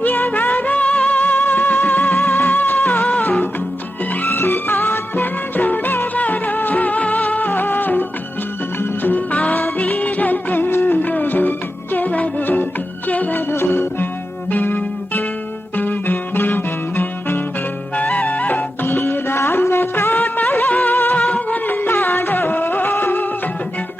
Yeah.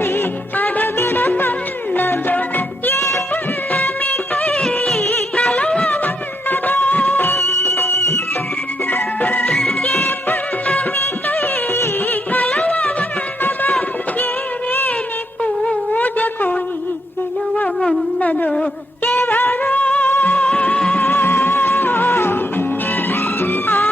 ಮಾಡಿ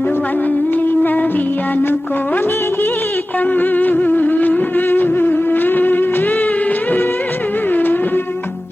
కనులు వల్లినవి అనుకోని గీతం.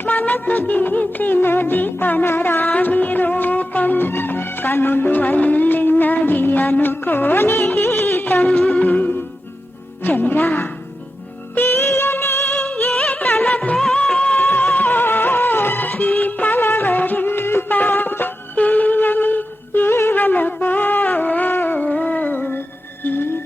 మనసు గీసినది కనరాని రూపం. కనులు అల్లినవి అనుకోని గీతం.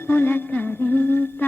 పులకరింత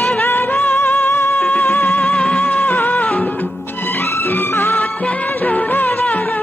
ఎవరో ఆ చంద్రుడెవరో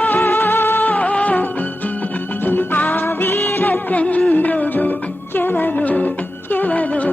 ఆ వీర చంద్రుడు ఎవరు ఎవరు